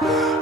Woo!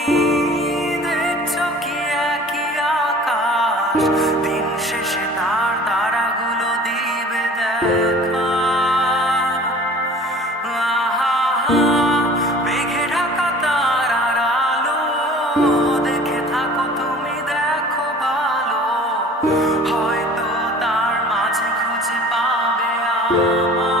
হয়তো তার মাঝে খুঁজে পাবে আমার।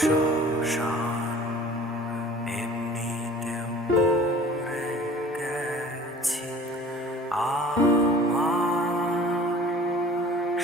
শ্মশান এমনিতে মরে গেছি। আমার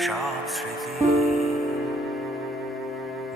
সব স্মৃতি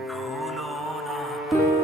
ভুলো না তুমি